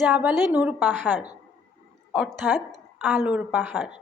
জাবালে নূর পাহাড়, অর্থাৎ আলোর পাহাড়।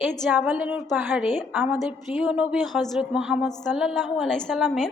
এই জাবালে নূর পাহাড়ে আমাদের প্রিয় নবী হজরত মোহাম্মদ সাল্লাহু আলাইসাল্লামের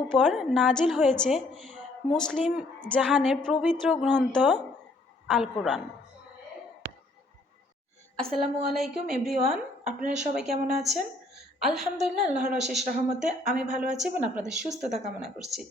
উপর নাজিল হয়েছে মুসলিম জাহানের পবিত্র গ্রন্থ আল কোরআন আসসালামু আলাইকুম এভরিওয়ান, আপনারা সবাই কেমন আছেন? আলহামদুলিল্লাহ, আল্লাহর অশেষ রহমতে আমি ভালো আছি এবং আপনাদের সুস্থতা কামনা করছি।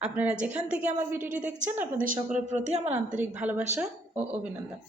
আপনারা যেখান থেকে আমার ভিডিওটি দেখছেন, আপনাদের সকলের প্রতি আমার আন্তরিক ভালোবাসা ও অভিনন্দন।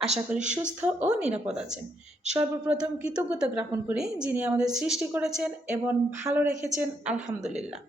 আশা করি সুস্থ ও নিরাপদ আছেন। সর্বপ্রথম কৃতজ্ঞতা জ্ঞাপন করি যিনি আমাদের সৃষ্টি করেছেন এবং ভালো রেখেছেন, আলহামদুলিল্লাহ।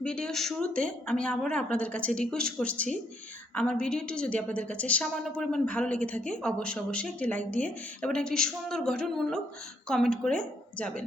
ভিডিওর শুরুতে আমি আবারও আপনাদের কাছে রিকোয়েস্ট করছি, আমার ভিডিওটি যদি আপনাদের কাছে সামান্য পরিমাণ ভালো লেগে থাকে, অবশ্যই অবশ্যই একটি লাইক দিয়ে এবং একটি সুন্দর গঠনমূলক কমেন্ট করে যাবেন।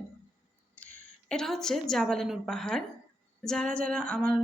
এটা হচ্ছে জাবালেনুর পাহাড়। যারা যারা আমার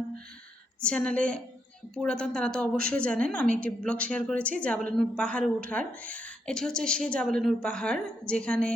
চ্যানেলে পুরাতন তারা তো অবশ্যই জানেন, আমি একটি ব্লগ শেয়ার করেছি, জাবালেনুর পাহাড়ে ওঠার এটি হচ্ছে সেই জাবালেনুর পাহাড়, যেখানে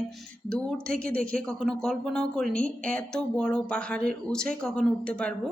দূর থেকে দেখে কখনো কল্পনাও করিনি এত বড় পাহাড়ের উঁচাই কখনো উঠতে পারব।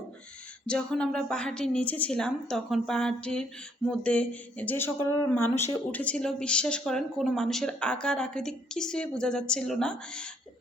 যখন আমরা পাহাড়টির নিচে ছিলাম, তখন পাহাড়টির মধ্যে যে সকল মানুষে উঠেছিল, বিশ্বাস করেন, কোনো মানুষের আকার, আকৃতি কিছুই বোঝা যাচ্ছিল না।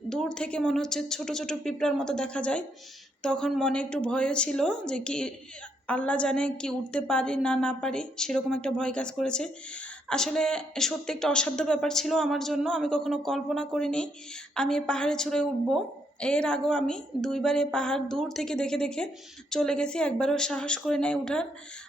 দূর থেকে মনে হচ্ছে ছোট ছোট পিঁপড়ার মতো দেখা যায়। তখন মনে একটু ভয়ও ছিল যে কি আল্লাহ জানে কি উঠতে পারি না না পারি, সেরকম একটা ভয় কাজ করেছে। আসলে সত্যি একটা অসাধ্য ব্যাপার ছিল আমার জন্য, আমি কখনো কল্পনা করিনি। আমি এ পাহাড়ে ছুঁড়ে উঠবো। এর আগেও আমি দুইবার এই পাহাড় দূর থেকে দেখে দেখে চলে গেছি, একবারও সাহস করে নেয় উঠার।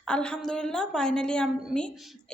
আলহামদুলিল্লাহ ফাইনালি আমি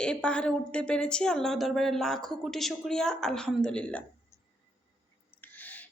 এই পাহাড়ে উঠতে পেরেছি। আল্লাহ দরবারে লাখো কোটি শুক্রিয়া, আলহামদুলিল্লাহ।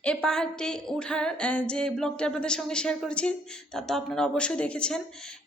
এই পাহাড়টি উঠার যে ব্লগটি আপনাদের সঙ্গে শেয়ার করেছি, তা তো আপনারা অবশ্যই দেখেছেন।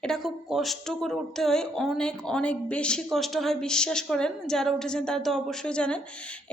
এটা খুব কষ্ট করে উঠতে হয়, অনেক অনেক বেশি কষ্ট হয়, বিশ্বাস করেন, যারা উঠেছেন তারা তো অবশ্যই জানেন।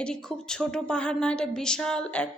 এটি খুব ছোট পাহাড় না, এটা বিশাল এক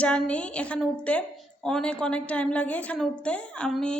জার্নি এখানে উঠতে। অনেক অনেক টাইম লাগে এখানে উঠতে। আমি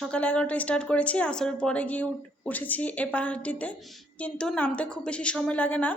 সকাল এগারোটায় স্টার্ট করেছি আসরের পরে গিয়ে উঠেছি এ পাহাড়টিতে। কিন্তু নামতে খুব বেশি সময় লাগে না।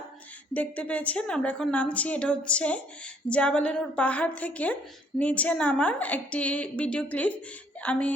দেখতে পেয়েছেন, আমরা এখন নামছি, এটা হচ্ছে জাবালেরুর পাহাড় থেকে নিচে নামার একটি ভিডিও ক্লিপ আমি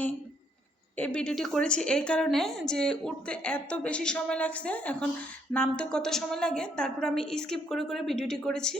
এই ভিডিওটি করেছি এই কারণে যে উঠতে এত বেশি সময় লাগছে, এখন নামতে কত সময় লাগে, তারপর আমি স্কিপ করে করে ভিডিওটি করেছি।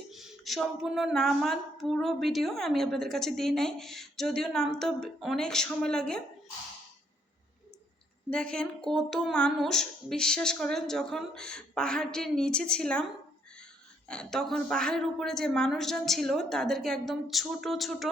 সম্পূর্ণ নামার পুরো ভিডিও আমি আপনাদের কাছে দিই নাই, যদিও নামতে অনেক সময় লাগে। দেখেন কত মানুষ বিশ্বাস করেন, যখন পাহাড়টির নিচে ছিলাম তখন পাহাড়ের উপরে যে মানুষজন ছিল, তাদেরকে একদম ছোট ছোট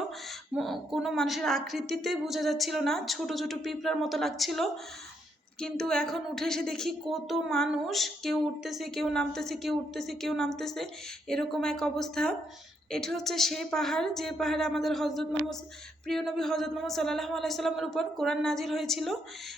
কোনো মানুষের আকৃতিতে বোঝা যাচ্ছিল না। ছোট ছোট পিঁপড়ার মতো লাগছিল। কিন্তু এখন উঠে এসে দেখি কত মানুষ, কেউ উঠতেছে, কেউ নামতেছে, কেউ উঠতেছে, কেউ নামতেছে, এরকম এক অবস্থা। এটি হচ্ছে সেই পাহাড়, যে পাহাড়ে আমাদের হজরত মোহাম্মদ, প্রিয় নবী হজরত মোহাম্মদ সাল্লাহ আলাইসাল্লামের উপর কোরআন নাজির হয়েছিল।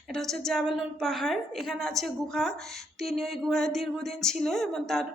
এটা হচ্ছে জাবালুল পাহাড়, এখানে আছে গুহা। তিনি ওই গুহায় দীর্ঘদিন ছিল এবং তার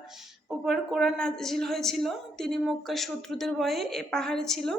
উপর কোরআন নাজিল হয়েছিল। তিনি মক্কার শত্রুদের বয়ে এ পাহাড়ে ছিল।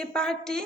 এ পাহাড়টি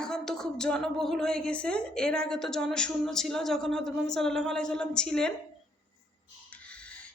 এখন তো খুব জনবহুল হয়ে গেছে। এর আগে তো জনশূন্য ছিল যখন হজরত মোহাম্মদ সাল্লাহ আলাইসাল্লাম ছিলেন।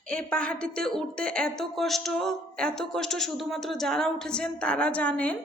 এই পাহাড়টিতে উঠতে এত কষ্ট এত কষ্ট শুধুমাত্র যারা উঠেছেন তারা জানেন।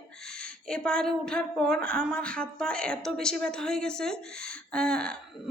এ পাহাড়ে ওঠার পর আমার হাত পা এত বেশি ব্যথা হয়ে গেছে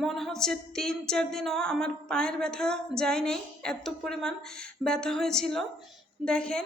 মনে হচ্ছে তিন, চার দিনও আমার পায়ের ব্যথা যায়নি, এত পরিমাণ ব্যথা হয়েছিল। দেখেন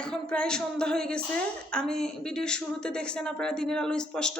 এখন প্রায় সন্ধ্যা হয়ে গেছে, আমি ভিডিওর শুরুতে দেখছেন আপনারা দিনের আলো স্পষ্ট,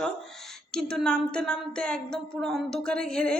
কিন্তু নামতে নামতে একদম পুরো অন্ধকারে ঘেরে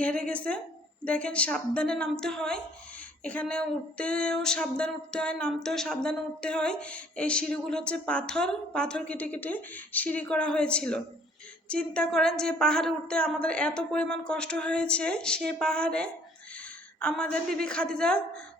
ঘেরে গেছে। দেখেন সাবধানে নামতে হয়। এখানে উঠতেও সাবধানে উঠতে হয়, নামতেও সাবধানে উঠতে হয়। এই সিঁড়িগুলো হচ্ছে পাথর পাথর কেটে কেটে সিঁড়ি করা হয়েছিল। চিন্তা করেন যে পাহাড়ে উঠতে আমাদের এত পরিমাণ কষ্ট হয়েছে সে পাহাড়ে। আমাদের বিবি খাদিজা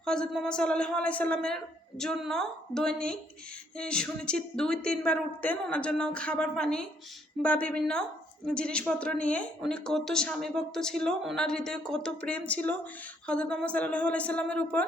হজরত মোহাম্মদ সাল্লাহ আলাইসাল্লামের জন্য দৈনিক শুনেছি দুই তিনবার উঠতেন। ওনার জন্য খাবার পানি বা বিভিন্ন জিনিসপত্র নিয়ে উনি কত স্বামী ভক্ত ছিল, ওনার হৃদয়ে কত প্রেম ছিল। হজরত মোহাম্মদ সাল্লাহ আলাইসাল্লামের উপর।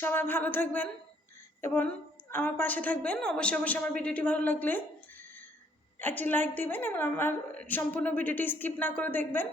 সবাই ভালো থাকবেন এবং আমার পাশে থাকবেন। অবশ্যই অবশ্যই আমার ভিডিওটি ভালো লাগলে একটি লাইক দিবেন এবং আমার সম্পূর্ণ ভিডিওটি স্কিপ না করে দেখবেন।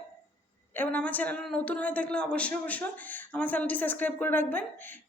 এবং আমার চ্যানেল নতুন হয়ে থাকলে অবশ্যই অবশ্যই আমার চ্যানেলটি সাবস্ক্রাইব করে রাখবেন।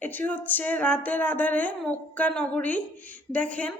এটি হচ্ছে রাতের আধারে মক্কা নগরী। দেখেন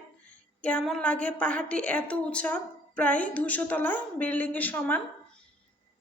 কেমন লাগে, পাহাড়টি এত উঁচা। প্রায় দুশো তলা বিল্ডিংয়ের সমান।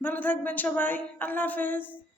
ভালো থাকবেন সবাই। আল্লাহ হাফেজ।